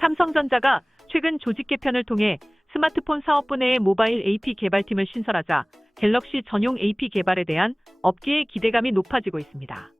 삼성전자가 최근 조직 개편을 통해 스마트폰 사업부 내에 모바일 AP 개발팀을 신설하자 갤럭시 전용 AP 개발에 대한 업계의 기대감이 높아지고 있습니다.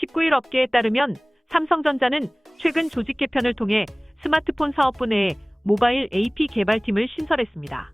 19일 업계에 따르면 삼성전자는 최근 조직 개편을 통해 스마트폰 사업부 내에 모바일 AP 개발팀을 신설했습니다.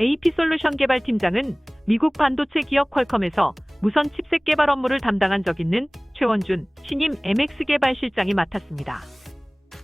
AP 솔루션 개발팀장은 미국 반도체 기업 퀄컴에서 무선 칩셋 개발 업무를 담당한 적 있는 최원준 신임 MX 개발 실장이 맡았습니다.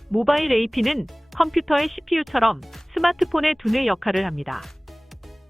모바일 AP는 컴퓨터의 CPU처럼 스마트폰의 두뇌 역할을 합니다.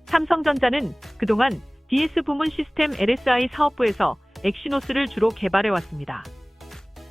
삼성전자는 그동안 DS 부문 시스템 LSI 사업부에서 엑시노스를 주로 개발해 왔습니다.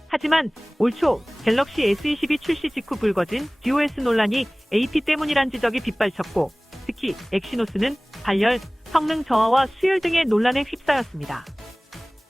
하지만 올 초 갤럭시 S22 출시 직후 불거진 듀오S 논란이 AP 때문이란 지적이 빗발쳤고 특히 엑시노스는 발열, 성능 저하와 수율 등의 논란에 휩싸였습니다.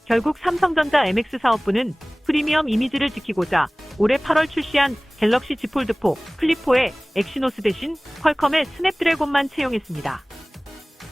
결국 삼성전자 MX 사업부는 프리미엄 이미지를 지키고자 올해 8월 출시한 갤럭시 Z 폴드 4 플립4에 엑시노스 대신 퀄컴의 스냅드래곤만 채용했습니다.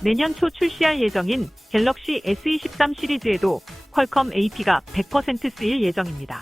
내년 초 출시할 예정인 갤럭시 S23 시리즈에도 퀄컴 AP가 100% 쓰일 예정입니다.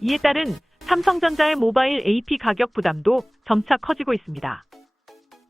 이에 따른 삼성전자의 모바일 AP 가격 부담도 점차 커지고 있습니다.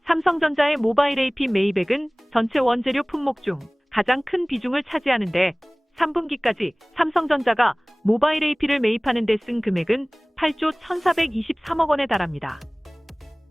삼성전자의 모바일 AP 메이백은 전체 원재료 품목 중 가장 큰 비중을 차지하는데 3분기까지 삼성전자가 모바일 AP를 매입하는 데 쓴 금액은 8조 1,423억 원에 달합니다.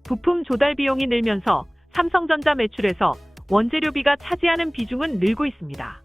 부품 조달 비용이 늘면서 삼성전자 매출에서 원재료비가 차지하는 비중은 늘고 있습니다.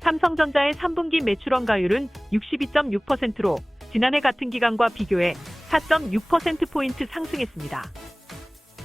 삼성전자의 3분기 매출 원가율은 62.6%로 지난해 같은 기간과 비교해 4.6%포인트 상승했습니다.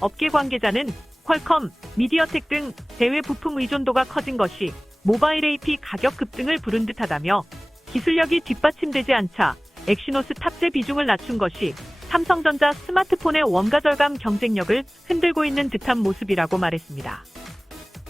업계 관계자는 퀄컴, 미디어텍 등 대외 부품 의존도가 커진 것이 모바일 AP 가격 급등을 부른 듯하다며 기술력이 뒷받침되지 않자 엑시노스 탑재 비중을 낮춘 것이 삼성전자 스마트폰의 원가 절감 경쟁력을 흔들고 있는 듯한 모습이라고 말했습니다.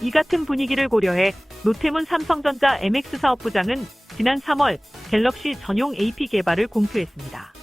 이 같은 분위기를 고려해 노태문 삼성전자 MX 사업부장은 지난 3월 갤럭시 전용 AP 개발을 공표했습니다.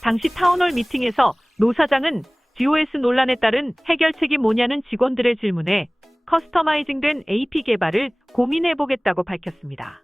당시 타운홀 미팅에서 노 사장은 GOS 논란에 따른 해결책이 뭐냐는 직원들의 질문에 커스터마이징된 AP 개발을 고민해보겠다고 밝혔습니다.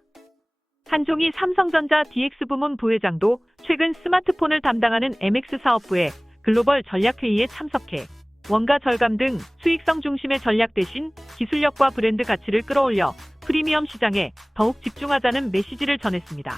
한종희 삼성전자 DX 부문 부회장도 최근 스마트폰을 담당하는 MX 사업부의 글로벌 전략회의에 참석해 원가 절감 등 수익성 중심의 전략 대신 기술력과 브랜드 가치를 끌어올려 프리미엄 시장에 더욱 집중하자는 메시지를 전했습니다.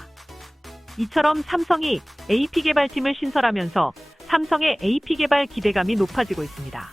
이처럼 삼성이 AP 개발팀을 신설하면서 삼성의 AP 개발 기대감이 높아지고 있습니다.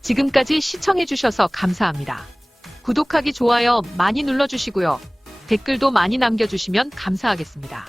지금까지 시청해주셔서 감사합니다. 구독하기, 좋아요 많이 눌러주시고요. 댓글도 많이 남겨주시면 감사하겠습니다.